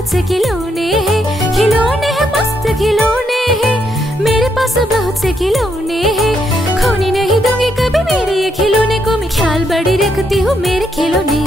बहुत से खिलौने हैं। खिलौने हैं, मस्त खिलौने हैं। मेरे पास बहुत से खिलौने हैं। खोने नहीं दूँगी कभी मेरे ये खिलौने को। मैं ख्याल बड़ी रखती हूँ मेरे खिलौने।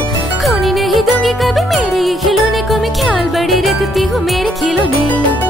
खोने नहीं दूँगी कभी मेरे ये खिलौने को। मैं ख्याल बड़ी रखती हूँ मेरे खिलौने।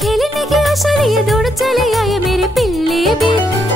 खेलने की आशा लिए दौड़ चले आए मेरे पिल्ले भी।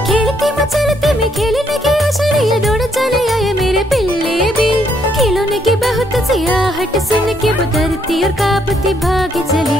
खेलते मचलते में खेलने की आशा लिए दौड़ चले आए मेरे पिल्ले भी। खिलौने की बहुत सी आहट सुन के वो डरती और कांपती, भाग चली।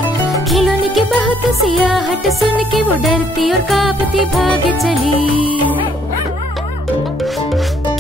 खिलौने की बहुत सी आहट सुन के वो डरती और कांपती, भाग चली।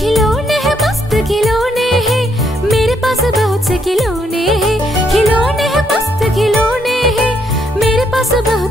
खिलौने हैं, मस्त खिलौने हैं। मेरे पास बहुत से खिलौने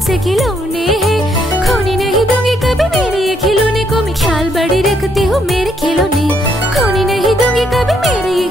मुझसे खिलौने हैं। खोने नहीं दूँगी कभी मेरे ये खिलौने। को मैं ख्याल बड़ी रखती हूँ मेरे खिलौने। खोने नहीं दूँगी कभी मेरे ये